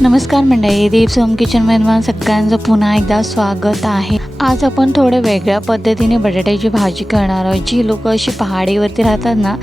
नमस्कार मंडळी दीप सोम किचनमध्ये मला सगळ्यांचं पुन्हा एकदा स्वागत आहे. आज आपण थोड्या वेगळ्या पद्धतीने बटाट्याची भाजी करणार आहोत. जी लोक अशी पहाडीवरती राहतात ना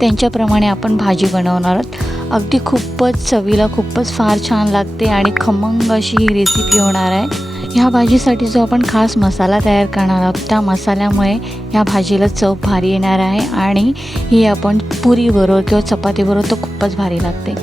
त्यांच्याप्रमाणे आपण भाजी बनवणार आहोत. अगदी खूपच चवीला खूपच फार छान लागते आणि खमंग अशी ही रेसिपी होणार आहे. ह्या भाजीसाठी जो आपण खास मसाला तयार करणार आहोत त्या मसाल्यामुळे ह्या भाजीला चव भारी येणार आहे आणि ही आपण पुरीबरोबर किंवा चपातीबरोबर तर खूपच भारी लागते.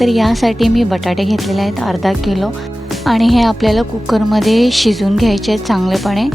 तर यासाठी मी बटाटे घेतलेले आहेत अर्धा किलो. आणि हे आपल्याला कुकरमध्ये शिजवून घ्यायचे आहेत चांगलेपणे.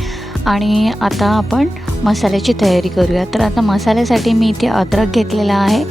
आणि आता आपण मसाल्याची तयारी करूया. तर आता मसाल्यासाठी मी इथे अद्रक घेतलेला आहे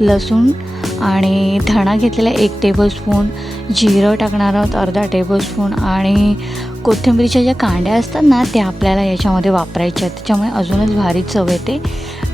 लसूण आणि धणा घेतलेला आहे एक टेबलस्पून जिरं टाकणार आहोत अर्धा टेबलस्पून आणि कोथिंबीरीच्या ज्या कांड्या असतात ना त्या आपल्याला याच्यामध्ये वापरायच्या आहेत. त्याच्यामुळे अजूनच भारी चव येते.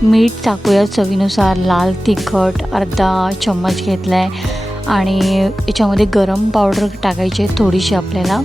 मीठ टाकूया चवीनुसार. लाल तिखट अर्धा चम्मच घेतला आहे आणि याच्यामध्ये गरम पावडर टाकायची आहे थोडीशी आपल्याला.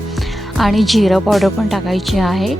आणि जिरं पावडर पण टाकायची आहे.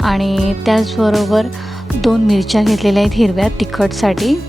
आणि त्याचबरोबर दोन मिरच्या घेतलेल्या आहेत हिरव्या तिखटसाठी.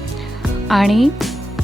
आणि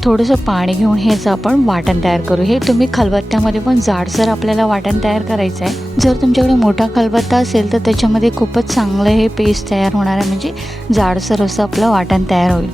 थोडंसं पाणी घेऊन हेच आपण वाटण तयार करू. हे तुम्ही खलबत्त्यामध्ये पण जाडसर आपल्याला वाटण तयार करायचं आहे. जर तुमच्याकडे मोठा खलबत्ता असेल तर त्याच्यामध्ये खूपच चांगलं हे पेस्ट तयार होणार आहे. म्हणजे जाडसर असं आपलं वाटण तयार होईल.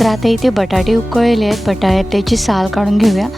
तर आता इथे बटाटे उकळलेले आहेत. बटाट्याची साल काढून घेऊया.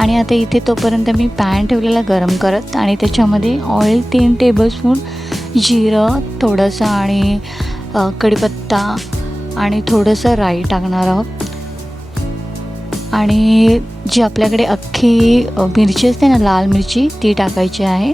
आणि आता इथे तोपर्यंत मी पॅन ठेवलेला गरम करत आणि त्याच्यामध्ये ऑइल तीन टेबलस्पून जिरं थोडंसं आणि कढीपत्ता आणि थोडंसं राई टाकणार आहोत. आणि जी आपल्याकडे अख्खी मिरची असते ना लाल मिरची ती टाकायची आहे.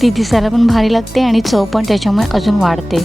ती दिसायला पण भारी लागते आणि चव पण त्याच्यामुळे अजून वाढते.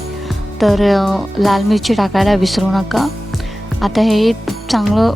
तर लाल मिरची टाकायला विसरू नका. आता हे चांगलं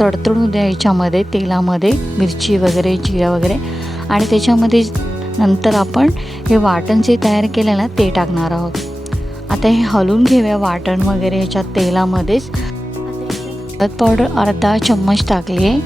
तडतडू द्या याच्यामध्ये तेलामध्ये मिरची वगैरे जिरा वगैरे. आणि त्याच्यामध्ये नंतर आपण हे वाटण जे तयार केलं ना ते टाकणार आहोत. आता हे हलवून घेऊया वाटण वगैरे ह्याच्या तेलामध्येच. हळद पावडर अर्धा चम्मच टाकली आहे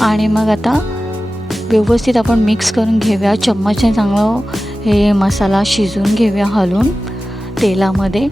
आणि मग आता व्यवस्थित आपण मिक्स करून घेऊया. चम्मचने चांगलं हे मसाला शिजवून घेऊया हलवून. तेलामध्ये.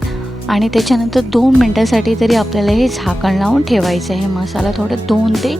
आणि त्याच्यानंतर दोन मिनटासाठी तरी आपल्याला हे झाकण लावून ठेवायचं आहे. हे मसाला थोडं दोन ते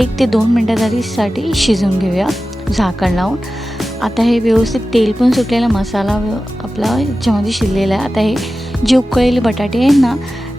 एक ते दोन मिनटासाठी शिजून घेऊया. झाकण लावून. आता हे व्यवस्थित तेल पण सुटलेला मसाला आपला याच्यामध्ये शिजलेला आहे. आता हे जे उकळलेले बटाटे आहेत ना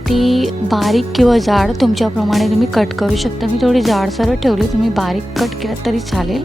ती बारीक किंवा जाड तुमच्याप्रमाणे तुम्ही कट करू शकता. मी थोडी जाडसर ठेवली तुम्ही बारीक कट केलं तरी चालेल.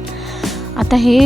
आता हे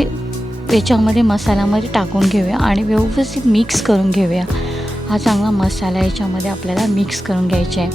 याच्यामध्ये मसाल्यामध्ये टाकून घेऊया आणि व्यवस्थित मिक्स करून घेऊया. हा चांगला मसाला याच्यामध्ये आपल्याला मिक्स करून घ्यायचा आहे.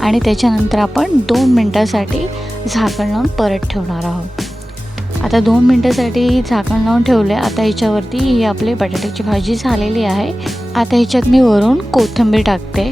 आणि त्याच्यानंतर आपण दोन मिनटासाठी झाकण लावून परत ठेवणार आहोत. आता दोन मिनटासाठी झाकण लावून ठेवले आता याच्यावरती ही आपली बटाट्याची भाजी झालेली आहे. आता ह्याच्यात मी वरून कोथिंबीर टाकते.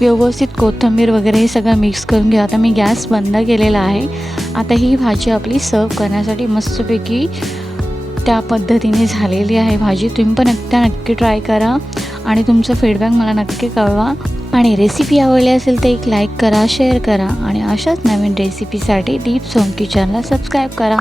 व्यवस्थित कोथिंबीर वगैरे हे सगळं मिक्स करून घ्या आता मी गॅस बंद केलेला आहे. आता ही भाजी आपली सर्व करण्यासाठी मस्तपैकी त्या पद्धतीने झालेली आहे भाजी. तुम्ही पण नक्की नक्की ट्राय करा. आणि तुमचं फीडबॅक मला नक्की कळवा. आणि रेसिपी आवडली असेल तर एक लाईक करा शेअर करा आणि अशाच नवीन रेसिपीसाठी डीप सोम किचनला सबस्क्राईब करा.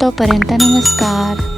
तोपर्यंत नमस्कार.